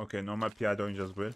Okey normal piyade oynayacağız bu el.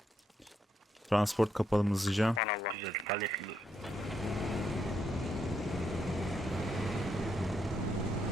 Transport kapalı hızlıca. Aman Allah güzel. Hallettim.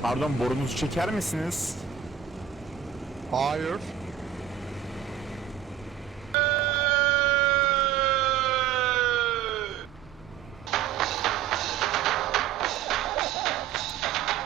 Pardon borunuzu çeker misiniz? Hayır.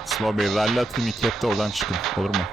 Slow Bey rally atayım hepte oradan çıkın. Olur mu?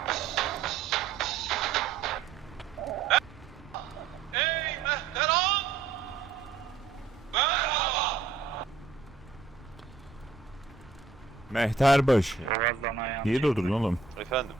Mehterbaş. Boğazdan ayağım. Niye durdurdun oğlum? Efendim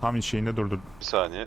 Tam şeyinde durdur. bir saniye.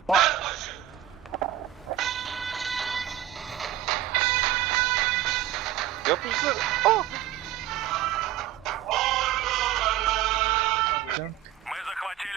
Yapıştır. Ah!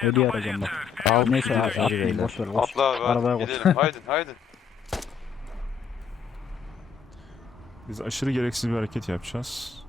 Ödüyor arayacağım bak. Al neyse al, al, boş ver boş. Atla abi Arabaya hadi koş. gidelim. Haydin haydin. Biz aşırı gereksiz bir hareket yapacağız.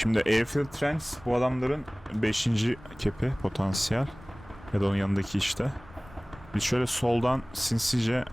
Şimdi Airfield Trends bu adamların 5. kepi potansiyel. Ya da onun yanındaki işte. Biz şöyle soldan sinsice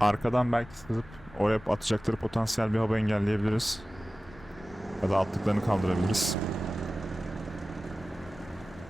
arkadan belki sızıp oraya atacakları potansiyel bir hava engelleyebiliriz. Ya da attıklarını kaldırabiliriz.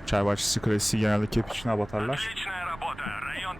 Çay bahçesi klasiği genelde kep içine batarlar.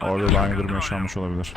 Orada da aynı durum yaşanmış olabilir.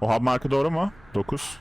O hub markı doğru mu? 9.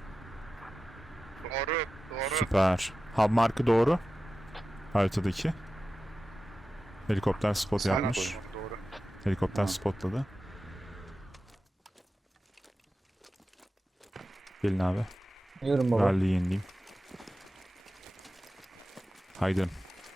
Doğru. Doğru. Süper. Hub markı doğru. Haritadaki. Helikopter spot yapmış. Doğru. Helikopter spotladı. Gelin abi. Diyorum baba. Rally'yi yenileyim. Haydi.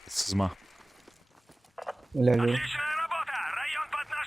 Sızma. İlerliyorum.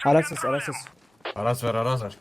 Araçsız araçsız. Aras ver aras ver.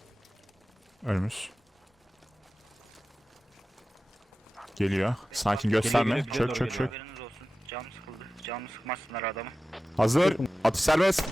Ölmüş. Geliyor. Sakin gösterme. Çök çök çök. Haberiniz olsun. Canım sıkıldı. Canımı sıkmasınlar adamı. Hazır. Atış serbest.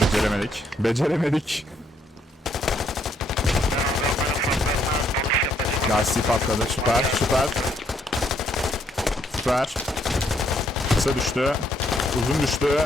Beceremedik. Beceremedik. Lastiği patladı. Süper. Süper. Süper. Kısa düştü. Uzun düştü.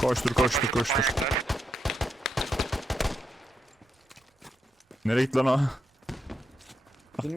Koştur koştur koştur. Nereye gitti lan o?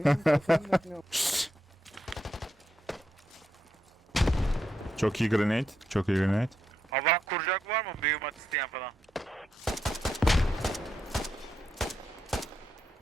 Çok iyi grenade. Çok iyi grenade. Hava kuracak var mı? Büyüm at isteyen falan.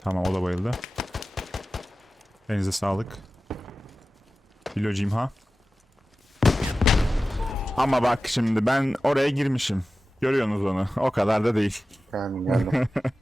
Tamam o da bayıldı. Elinize sağlık. Bilocim ha. Ama bak şimdi ben oraya girmişim. Görüyorsunuz onu. O kadar da değil. Ben geldim.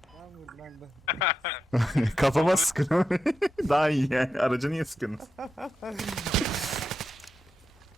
Kafama sıkın. Daha iyi yani. Aracı niye sıkın?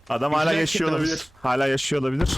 Adam hala yaşıyor olabilir. Hala yaşıyor olabilir.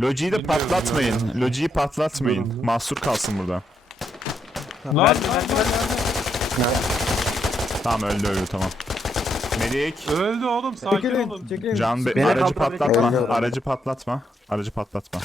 Loji'yi de patlatmayın. Loji'yi patlatmayın. Mahsur kalsın burada. Lan Tamam öldü öldü tamam. Medik. öldü oğlum sakin Çekilin olun. çekilin. Can be- Beni aracı kaldırın, patlatma. bekle. Aracı patlatma. Aracı patlatma.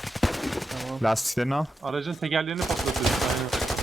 Lastiklerini al. Aracın tekerlerini patlatıyorsun. Aynen.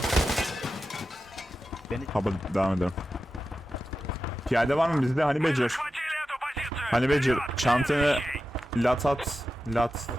Haba devam edelim. Piyade var mı bizde? Hani Becir? Hani Becir? Çantanı lat at. Lat.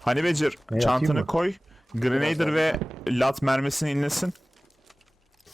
Hani Becir? Ne, Çantanı koy. Grenader ve lat mermisini inlesin.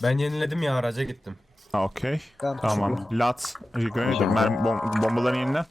Ben yeniledim ya araca gittim. Ha okey. Tamam, Tamam. Lat, Grenader, mermi, bom bombalarını inle.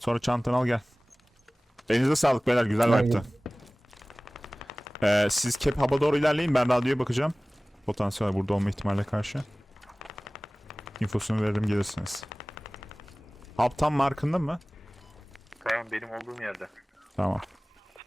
Sonra çantanı al gel. Elinize sağlık beyler. Güzel vakti. Ee, siz Cap Hub'a doğru ilerleyin. Ben radyoya bakacağım. Potansiyel burada olma ihtimaline karşı. İnfosunu veririm gelirsiniz. Hub tam markında mı? Tamam benim olduğum yerde. Tamam.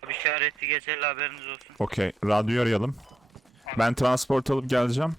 Bir işareti geçerli haberiniz olsun. Okey. Radyoyu arayalım. Ben transport alıp geleceğim.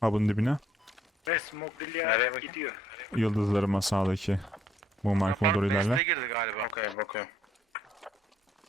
Hub'ın dibine. Res mobilya gidiyor. Yıldızlarıma sağdaki bu markama doğru ilerle. Girdi galiba. Okey bakıyorum.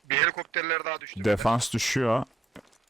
Bir helikopterler daha düştü. Defans düşüyor.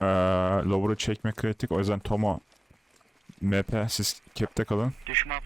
Ee, lower'ı çekme kritik. O yüzden Tomo MP siz cap'te kalın. Düşman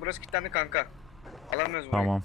burası kilitlendi kanka. Alamıyoruz burayı. Tamam.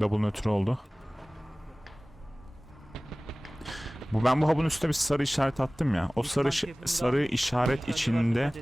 Double nötr oldu. Bu ben bu hub'un üstüne bir sarı işaret attım ya. O sarı sarı işaret içinde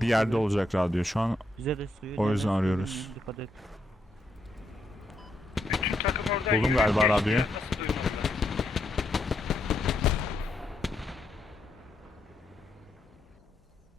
bir yerde olacak radyo. Şu an O yüzden arıyoruz. sürüyorsun? Dikkat et. Buldum galiba radyoyu.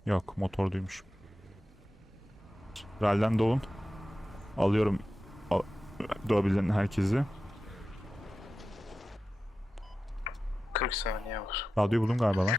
Yok motor duymuş. Ralden doğun. Alıyorum al, doğabilen herkesi. 40 saniye var. Radyoyu buldum galiba lan.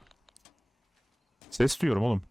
Ses duyuyorum oğlum.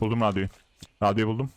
Buldum radyoyu. Radyoyu buldum.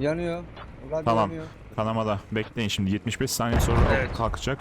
Yanıyor. Radyo Tamam. yanıyor. Kanamada. Bekleyin şimdi 75 saniye sonra Evet. kalkacak.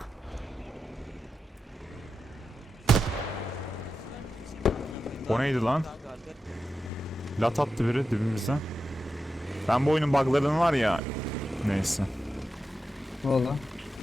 O neydi lan? Lat attı biri dibimizden. Ben bu oyunun buglarının var ya. Neyse. Ne oldu?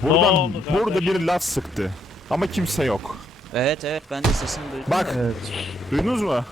Buradan burada bir lat sıktı. Ama kimse yok. Evet evet ben de sesini duydum. Bak. Evet. Duydunuz mu?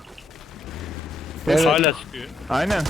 Evet. Hala sıkıyor. Aynen.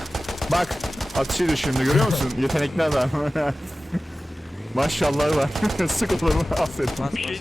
Bak atış ediyor şimdi görüyor musun? Yetenekli adam. Maşallah var. Sık oğlum aferin. Bas, bas, bas.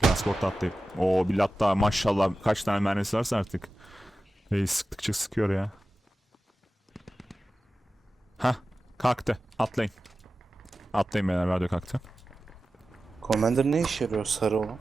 Transport atlayıp. Oo bir lat daha maşallah kaç tane mermisi varsa artık. Reis sıktıkça sıkıyor ya. Hah kalktı. Atlayın. Atlayın beyler radyo kalktı. Commander ne işe yarıyor sarı olan?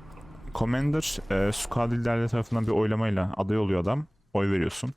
Commander e, Squad liderleri tarafından bir oylamayla aday oluyor adam. Oy veriyorsun.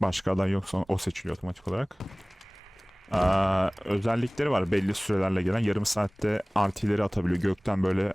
Başka aday yoksa o seçiliyor otomatik olarak. Aa, özellikleri var belli sürelerle gelen. Yarım saatte artileri atabiliyor. Gökten böyle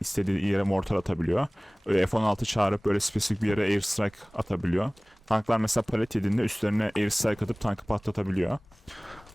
istediği yere mortar atabiliyor. Öyle F-16 çağırıp böyle spesifik bir yere airstrike atabiliyor. Tanklar mesela palet yediğinde üstlerine airstrike atıp tankı patlatabiliyor.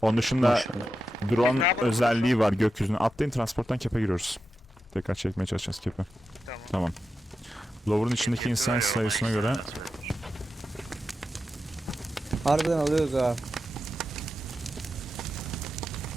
Onun dışında Maşallah. drone özelliği var gökyüzüne. Atlayın transporttan kepe giriyoruz. Tekrar çekmeye çalışacağız kepe. Tamam. Lower'ın içindeki insan sayısına göre Harbiden alıyoruz ha.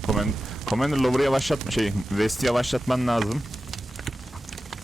Command Commander Lower'ı yavaşlatma şey West'i yavaşlatman lazım.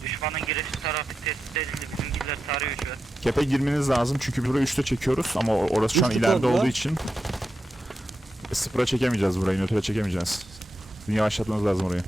Düşmanın giriş tarafı tespit edildi. Bizimkiler tarıyor şu an. Kepe girmeniz lazım çünkü burayı 3'te çekiyoruz ama orası şu an ileride oldu olduğu için Sıfıra çekemeyeceğiz burayı, nötre çekemeyeceğiz. Sizin yavaşlatmanız lazım orayı.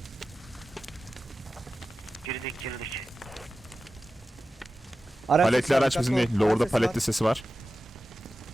Paletli araç bizim değil. Lower'da paletli sesi var.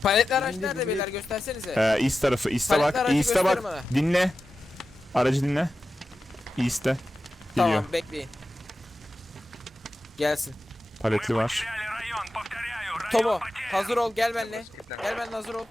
Paletli araç nerede beyler göstersenize. Ee, east tarafı. East'e Paletli bak. aracı East'e bak. gösterin bana. Dinle. Aracı dinle. East'e. Geliyor. Tamam bekleyin. Gelsin. Paletli var. Tomo hazır ol gel benimle. Gel benimle hazır ol.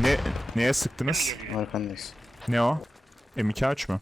Ne neye sıktınız? Arkandayız. Ne o? M2A3 mü?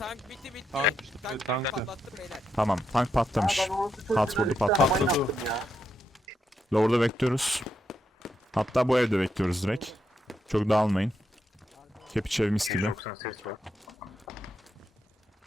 Tank bitti bitti. Tank, Tank, tank. patlattım beyler. Tamam. Tank patlamış. Hat vurdu patlattı. Lower'da bekliyoruz. Hatta bu evde bekliyoruz direkt. Çok dağılmayın. Kepi çevimiz gibi.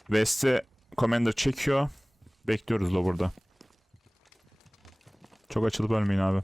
West'e Commander çekiyor. Bekliyoruz Lower'da. Çok açılıp ölmeyin abi.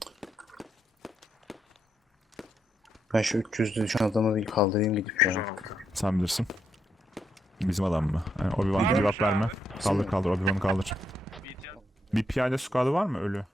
Ben şu 300'lü düşen adamı bir kaldırayım gidip ya. Sen bilirsin. Bizim adam mı? Yani Obi-Wan cevap verme. Kaldır kaldır Obi-Wan'ı kaldır. Bir piyade squad'ı var mı ölü?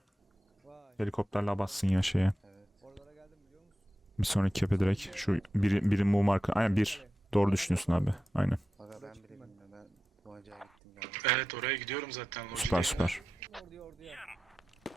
Helikopterle bassın ya şeye. Bir sonraki kepe direkt. Şu biri, biri move markı. Aynen bir. Doğru düşünüyorsun abi. Aynen. Evet oraya gidiyorum zaten. Süper süper.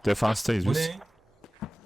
Defanstayız Bu biz. ne?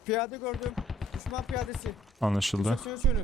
Piyade gördüm. Düşman piyadesi. Anlaşıldı. Sönü.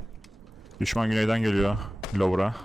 Düşman güneyden geliyor. Lower'a.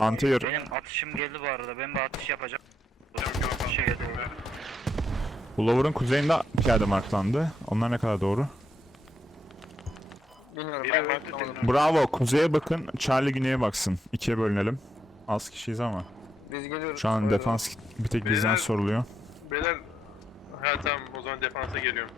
Anti-air. Benim atışım geldi bu arada. Ben bir atış yapacağım. Şeye doğru. Bu Lower'ın kuzeyinde piyade marklandı. Onlar ne kadar doğru? Bilmiyorum ben. Bravo. Kuzeye bakın. Charlie güneye baksın. İkiye bölünelim. Az kişiyiz ama. Biz geliyoruz. Şu an defans bir tek bizden Beyler- soruluyor. Beyler. Ha tamam o zaman defansa geliyorum.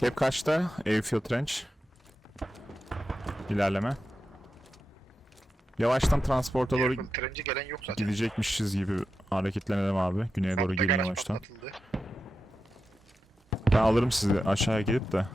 Cap kaçta? Airfield Trench. İlerleme. Yavaştan transporta doğru Trenci gelen yok zaten. gidecekmişiz gibi hareketlenelim abi. Güneye doğru garaj yavaştan. patlatıldı. Ben alırım sizi aşağıya gelip de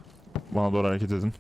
bana doğru hareket edin.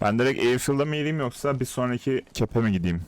Ben direkt Airfield'a mı gideyim yoksa bir sonraki cap'e mi gideyim?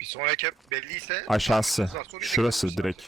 Bir sonraki belliyse Aşağısı. Şurası direkt.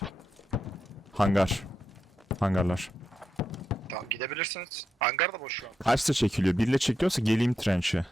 Hangar. Hangarlar. Tamam gidebilirsiniz. Hangar da boş şu an. Kaçta çekiliyor? Birle çekiyorsa geleyim trençe.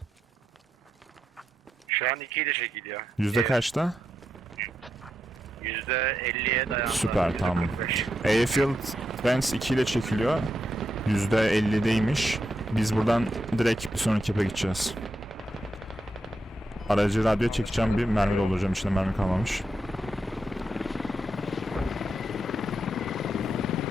Şu an 2 ile çekiliyor. Yüzde kaçta? %50'ye dayandı. Süper, tamam. Airfield Vance 2 ile çekiliyor. Yüzde 50'deymiş. Biz buradan direkt bir sonraki kepe gideceğiz. Aracı radyoya çekeceğim bir mermi dolduracağım. İçinde mermi kalmamış.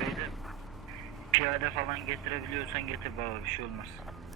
Beyler, Piyade falan getirebiliyorsan getir baba bir şey olmaz.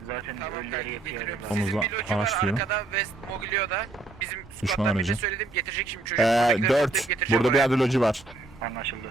Zaten ölleriye piyade var. Omuzla bir var araştırıyorum. arkada West Moglio'da. Bizim Düşman squad'dan bir şey aracı. söyledim getirecek şimdi çocuk. Ee, Buradakileri 4. toplayıp getireceğim Burada bir oraya. yerde loji var. Anlaşıldı.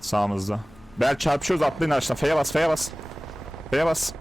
Sağımızda. Bel çarpışıyoruz atlayın araçtan. F'ye bas, F'ye bas. F'ye bas.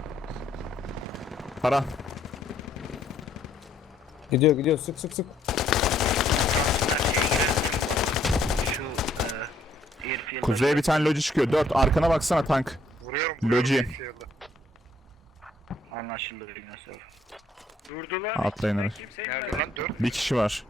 Para. Gidiyor gidiyor sık sık sık. Şu e, Airfield'a Kuzeye bir tane loji çıkıyor. 4. Arkana baksana tank. Vuruyorum. Loji. vuruyorum Airfield'a. Anlaşıldı Yunusov. Durdular. Atlayın ara. Nerede lan 4? Bir kişi var.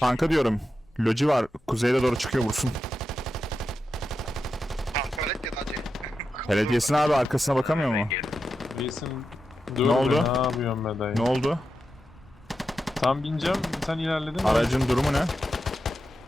Tanka diyorum. Loji var. Kuzeyde doğru çıkıyor vursun. Antolet ya da acı. Belediyesine abi arkasına bakamıyor mu? Reisim dur Ne oldu? Ne yapıyorsun be dayı? Ne oldu? Tam bineceğim. Sen ilerledin. mi? Aracın durumu ne?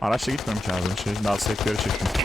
Araçla gitmemiş abi. Şey, daha sektöre çektim.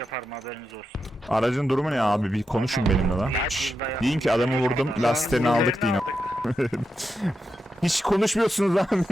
Yaparım haberiniz olsun. Aracın durumu ne abi? Bir konuşun benimle lan. Şşş. Deyin ki adamı vurdum, lastiklerini aldık deyin. Hiç konuşmuyorsunuz abi.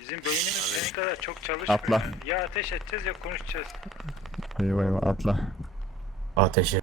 Bizim beynimiz senin kadar çok çalışmıyor. Atla. Ya ateş edeceğiz ya konuşacağız. Eyvah eyvah atla. Ateşi.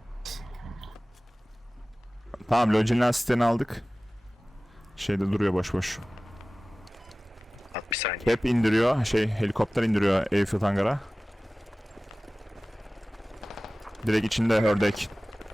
Tamam lojin lastiklerini aldık. Şeyde duruyor boş boş. Bir saniye. Hep indiriyor. Şey helikopter indiriyor Airfield hangara. Direkt içinde ördek.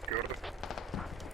Gördüm.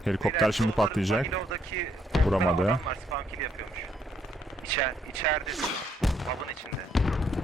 Helikopter şimdi patlayacak. Magno'daki Vuramadı. adam var spam kill yapıyormuş. İçer, içeride. Hub'ın içinde.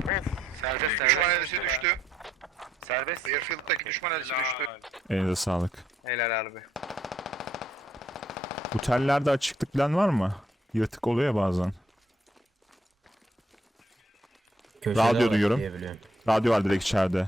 Of. Serbest serbest. Düşman elisi düştü. Serbest. Airfield'daki düşman elisi düştü. Elinize sağlık. Helal abi. Bu tellerde açıklık falan var mı? Yırtık oluyor ya bazen. Köşede Radyo var duyuyorum. diye biliyorum. Radyo var direkt içeride.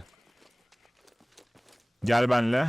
Gel benle.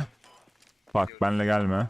Bak benle gelme.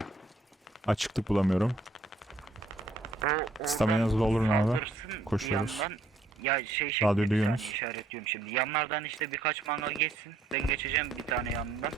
Açıklık bulamıyorum. Staminanızı doldurun abi. Saldırsın Koşuyoruz. yandan. Ya şey şey duyuyorsunuz. saniye işaretliyorum şimdi. Yanlardan işte birkaç manga geçsin. Ben geçeceğim bir tane yanından.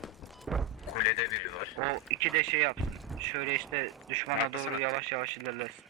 Kulede biri var. O iki de şey yapsın. Şöyle işte düşmana doğru yavaş yavaş ilerlesin.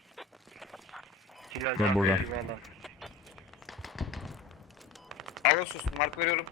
Hilal Ben burada. eyvallah. Ağustos mark veriyorum.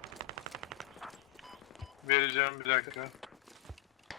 Vereceğim bir dakika.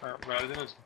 Ha, verdiniz mi?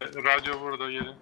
E, Radyo burada gelin.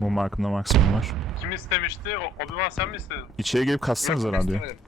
Bu markımda maksimum var. Kim istemişti? O, Obi-Wan sen mi istedin? İçeri girip kassanıza radyoyu. İstemedim.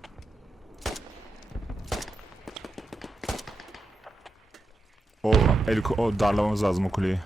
O, el, o darlamamız lazım o kuleyi.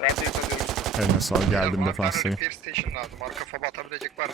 Radyoyu kalıyorum. Eline sağlık geldim defanstayım. Repair station lazım. Arka foba atabilecek var mı?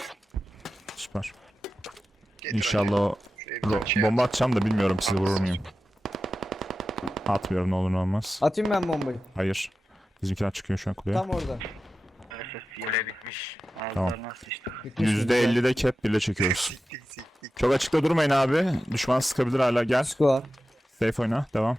Süper. Getir İnşallah o ro- şey bomba at. atacağım da bilmiyorum sizi vurur muyum. Atmıyorum ne olur ne olmaz. Atayım ben bombayı. Hayır. Bizimkiler çıkıyor şu an kuleye. Tam orada. Kule bitmiş. Mi? %50'de cap birle çekiyoruz. Çok açıkta durmayın abi. Düşman sıkabilir hala gel. Squad. Safe oyna. Devam.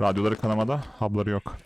Radyoları kanamada. Habları yok.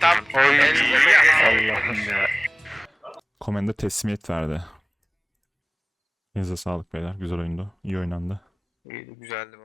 Tam. Allah'ım ya. Komanda teslimiyet verdi. Elinize sağlık beyler. Güzel oyundu. İyi oynandı. İyiydi güzeldi.